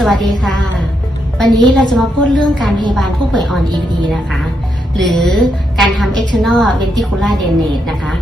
สวัสดีค่ะ วันนี้เราจะมาพูดเรื่องการพยาบาลผู้ป่วยอ่อน EBD นะคะ หรือการทำ external ventricular drainage นะคะ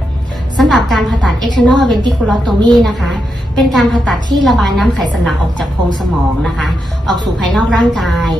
สำหรับการผ่าตัด external ventriculotomy นะคะ เป็นการผ่าตัดที่ระบายน้ำไขสันหลังออกจากโพรงสมองนะคะ ออกสู่ภายนอกร่างกาย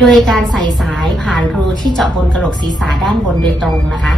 โดยการใส่สายผ่านรูที่เจาะบนกระโหลกศีรษะด้านบนโดยตรงนะคะ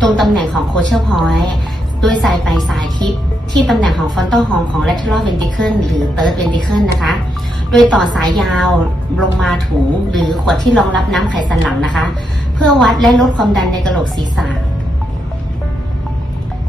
ตรงตำแหน่งของ cochlear point ด้วย โดยสายไปสายทิพย์ที่ตำแหน่งของ frontal horn ของ lateral ventricle หรือ third ventricle นะคะ โดยต่อสายยาวลงมาถุงหรือขวดที่รองรับน้ำไขสันหลังนะคะ เพื่อวัดและลดความดันในกระโหลกศีรษะ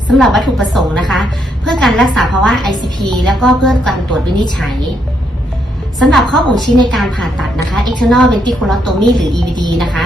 สำหรับวัตถุประสงค์นะคะ เพื่อการรักษาภาวะ ICP แล้วก็เพื่อการตรวจวินิจฉัยสำหรับข้อบ่งชี้ในการผ่าตัดนะคะ external ventriculotomy หรือ EVD นะคะ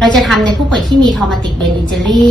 เราจะทำในผู้ป่วยที่มี traumatic brain injury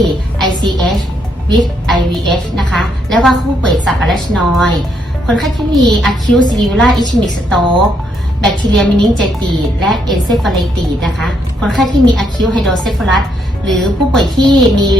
ICH with IVH นะคะ แล้วก็ผู้ป่วยสับ arachnoid คนไข้ที่มี acute cerebral ischemic stroke แบคทีเรียมินิงเจตีและ encephalitis นะคะ คนไข้ที่มี acute hydrocephalus หรือผู้ป่วยที่มี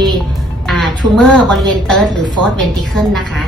ทูเมอร์บริเวณ third หรือ fourth ventricle นะคะ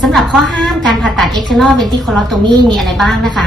สำหรับข้อห้ามการผ่าตัด external ventriculotomy มีอะไรบ้างนะคะ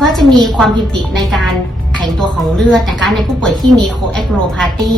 ก็จะมีความผิดปกติในการแข็งตัวของเลือดนะคะในผู้ป่วยที่มี coagulopathy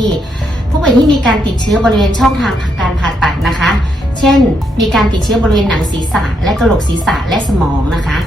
ผู้ป่วยที่มีการติดเชื้อบริเวณช่องทางการผ่าตัดนะคะ เช่น มีการติดเชื้อบริเวณหนังศีรษะ และกระโหลกศีรษะและสมองนะคะ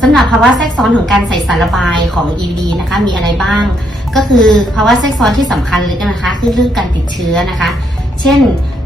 สำหรับภาวะแทรกซ้อนของการใส่สารระบายของ EVD นะคะมีอะไรบ้าง ก็คือภาวะแทรกซ้อนที่สำคัญเลยนะคะคือเรื่องการติดเชื้อนะคะ เช่น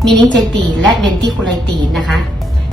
มินิเจตีและเวนติคูไลตีนะคะ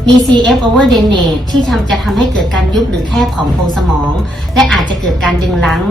มี CF over drainage ที่ทำจะทำให้เกิดการยุบหรือแคบของโพรงสมอง และอาจจะเกิดการดึงลัง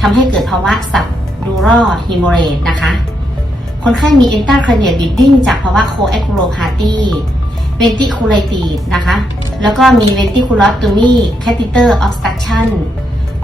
ทำให้เกิดภาวะสับ ดูรอฮิโมเรตนะคะ คนไข้มี intracranial bleeding จากภาวะ coagulopathy ventriculitis นะคะ แล้วก็มี ventriculotomy catheter obstruction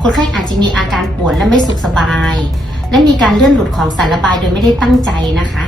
คนไข้อาจจะมีอาการปวดและไม่สุขสบาย และมีการเลื่อนหลุดของสารระบายโดยไม่ได้ตั้งใจนะคะ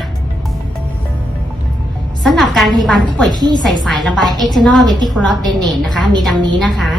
สำหรับการพยาบาลผู้ป่วยที่ใส่สายระบาย external ventricular drainage นะคะ มีดังนี้นะคะ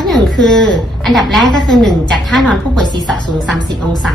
ข้อหนึ่งคือ อันดับแรกก็คือ 1 จัดท่านอนผู้ป่วยศีรษะสูง 30 องศา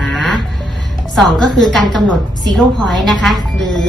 2 ก็คือการกำหนด zero point นะคะ หรือ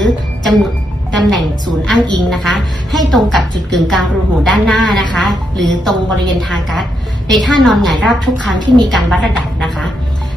จำตำแหน่งศูนย์อ้างอิงนะคะ ให้ตรงกับจุดกึ่งกลางรูหูด้านหน้านะคะ หรือตรงบริเวณทากัสในท่านอนหงายราบทุกครั้งที่มีการวัดระดับนะคะ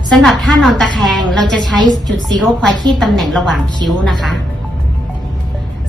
สำหรับท่านอนตะแคงเราจะใช้จุด zero point ที่ตำแหน่งระหว่างคิ้วนะคะ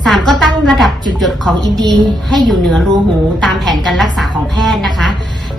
3. ก็ตั้งระดับจุดหยดของอินดีให้อยู่เหนือรูหูตามแผนการรักษาของแพทย์นะคะ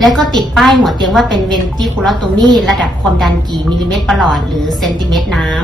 และก็ติดป้ายหัวเตียงว่าเป็นเวนติคูลอตมีระดับความดันกี่มิลลิเมตรประหลอด หรือเซนติเมตรน้ำ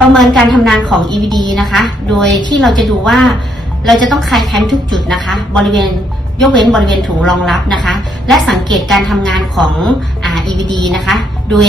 ประเมินการทำงานของ EVD นะคะ โดยที่เราจะดูว่าเราจะต้องคลายแคมทุกจุดนะคะ บริเวณยกเว้นบริเวณถุงรองรับนะคะ และสังเกตการทำงานของ EVD นะคะ โดย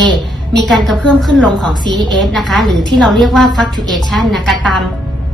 มีการกระเพื่อมขึ้นลงของ CF นะคะ หรือที่เราเรียกว่า fluctuation นะคะตาม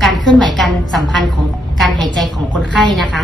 การเคลื่อนไหวการสัมพันธ์ของการหายใจของคนไข้นะคะ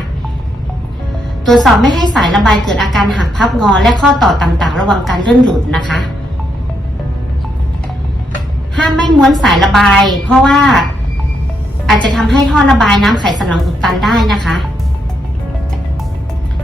ตรวจสอบไม่ให้สายระบายเกิดอาการหักพับงอ และข้อต่อต่างๆ ระวังการเลื่อนหลุดนะคะ ห้ามไม่ม้วนสายระบาย เพราะว่าอาจจะทำให้ท่อระบายน้ำไขสันหลังอุดตันได้นะคะ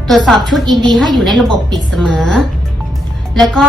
ตรวจสอบชุดอินดีให้อยู่ในระบบปิดเสมอ แล้วก็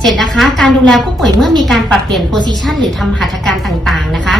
เจ็ดนะคะ การดูแลผู้ป่วยเมื่อมีการปรับเปลี่ยนโพซิชันหรือทำหัตถการต่างๆนะคะ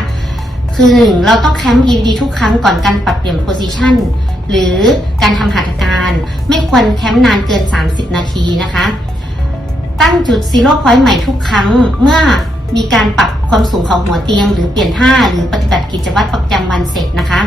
คือหนึ่งเราต้องแคมป์ EVD ทุกครั้งก่อนการปรับเปลี่ยนโพซิชัน หรือการทำหัตถการไม่ควรแคมป์นานเกิน 30 นาทีนะคะ ตั้งจุดซีโร่พอยต์ใหม่ทุกครั้งเมื่อมีการปรับความสูงของหัวเตียง หรือเปลี่ยนท่าหรือปฏิบัติกิจวัตรประจำวันเสร็จนะคะ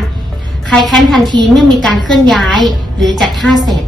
ใครแคมป์ทันทีเมื่อมีการเคลื่อนย้ายหรือจัดท่าเสร็จ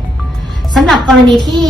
สำหรับกรณีที่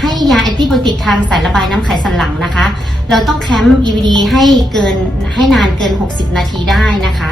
ให้ยาแอนติบอติกทางสายระบายน้ำไขสันหลังนะคะ เราต้องแคมป์ EVD ให้เกินให้นานเกิน 60 นาทีได้นะคะ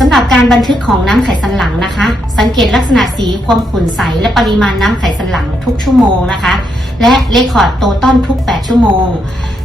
สำหรับการบันทึกของน้ำไขสันหลังนะคะ สังเกตลักษณะสีความขุ่นใส และปริมาณน้ำไขสันหลังทุกชั่วโมงนะคะ และเลคคอร์ดโตต้นทุก 8 ชั่วโมง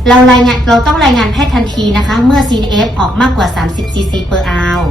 เรารายงานเราต้องรายงานแพทย์ทันทีนะคะ เมื่อ CDF ออกมากกว่า 30 cc per hour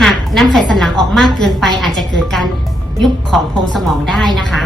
หากน้ำไขสันหลังออกมากเกินไปอาจจะเกิดการยุบของโพรงสมองได้นะคะ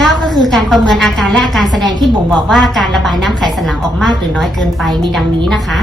9ก็คือการประเมินอาการและอาการแสดงที่บ่งบอกว่าการระบายน้ำไขสันหลังออกมากหรือน้อยเกินไปมีดังนี้นะคะ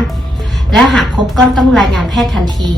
และหากพบก็ต้องรายงานแพทย์ทันที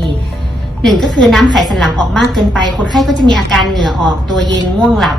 หนึ่งก็คือน้ำไขสันหลังออกมากเกินไป คนไข้ก็จะมีอาการเหงื่อออกตัวเย็นง่วงหลับ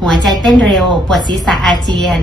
หัวใจเต้นเร็ว ปวดศีรษะอาเจียน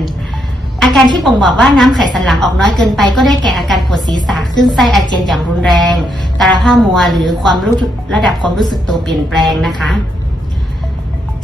อาการที่บ่งบอกว่าน้ำไขสันหลังออกน้อยเกินไป ก็ได้แก่อาการปวดศีรษะขึ้นไส้อาเจียนอย่างรุนแรง ตาผ้ามัวหรือความรู้สึกระดับความรู้สึกตัวเปลี่ยนแปลงนะคะ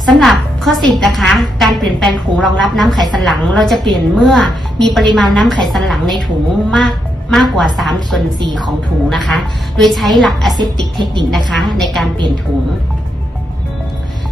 สำหรับข้อ10นะคะ การเปลี่ยนแปลงถุงรองรับน้ำไขสันหลัง เราจะเปลี่ยนเมื่อมีปริมาณน้ำไขสันหลังในถุงมาก มากกว่า 3 ส่วน 4 ของถุงนะคะ โดยใช้หลัก aseptic technique นะคะ ในการเปลี่ยนถุง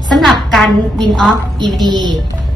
สำหรับการ win off EVD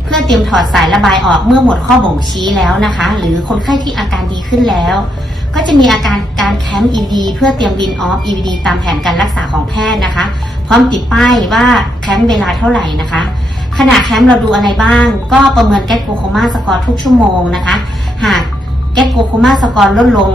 เพื่อเตรียมถอดสายระบายออกเมื่อหมดข้อบ่งชี้แล้วนะคะ หรือคนไข้ที่อาการดีขึ้นแล้ว ก็จะมีอาการการแคมป์ EVD เพื่อเตรียม win off EVD ตามแผนการรักษาของแพทย์นะคะ พร้อมติดป้ายว่าแคมป์เวลาเท่าไหร่นะคะขณะแคมป์เราดูอะไรบ้าง ก็ประเมินแก๊สโกโคมาสกอร์ทุกชั่วโมงนะคะ หาก แก๊สโกโคมาสกอร์ลดลง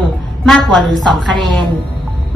มากกว่าหรือ 2 คะแนน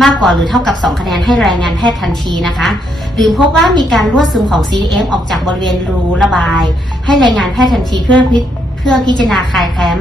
มากกว่าหรือเท่ากับ 2 คะแนนให้รายงานแพทย์ทันทีนะคะ หรือพบว่ามีการรั่วซึมของ CDF ออกจากบริเวณรูระบาย ให้รายงานแพทย์ทันทีเพื่อพิเพื่อพิจารณาคลายแคม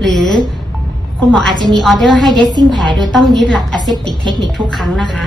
หรือคุณหมออาจจะมีออเดอร์ให้เดสซิ่งแผลโดยต้องยึดหลัก aseptic เทคนิคทุกครั้งนะคะ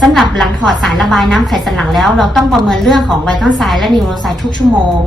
สำหรับหลังถอดสายระบายน้ำไขสันหลังแล้ว เราต้องประเมินเรื่องของไวตัลไซด์และนิวโรไซด์ทุกชั่วโมง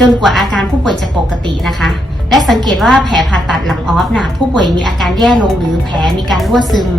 จนกว่าอาการผู้ป่วยจะปกตินะคะ และสังเกตว่าแผลผ่าตัดหลังออฟนะผู้ป่วยมีอาการแย่ลงหรือแผลมีการรั่วซึม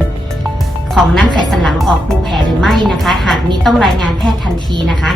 ของน้ำไขสันหลังออกรูแผลหรือไม่นะคะ หากมีต้องรายงานแพทย์ทันทีนะคะ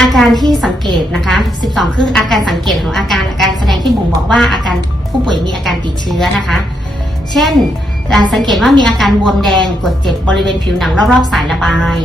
อาการที่สังเกตนะคะ 12 คืออาการสังเกตของอาการอาการแสดงที่บ่งบอกว่าอาการผู้ป่วยมีอาการติดเชื้อนะคะ เช่นสังเกตว่ามีอาการบวมแดงกดเจ็บบริเวณผิวหนังรอบๆสายระบาย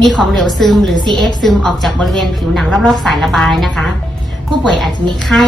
มีของเหลวซึมหรือ CF ซึมออกจากบริเวณผิวหนังรอบๆสายระบายนะคะ ผู้ป่วยอาจจะมีไข้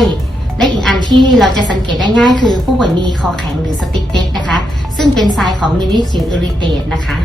และอีกอันที่เราจะสังเกตได้ง่ายคือ ผู้ป่วยมีคอแข็งหรือสติ๊กเน็กนะคะ ซึ่งเป็นไซน์ของมินิสิวอิริเตตนะคะ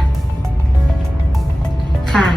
ค่ะ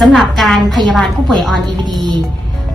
สำหรับการพยาบาลผู้ป่วยออน EVD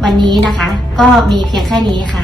วันนี้นะคะ ก็มีเพียงแค่นี้ค่ะ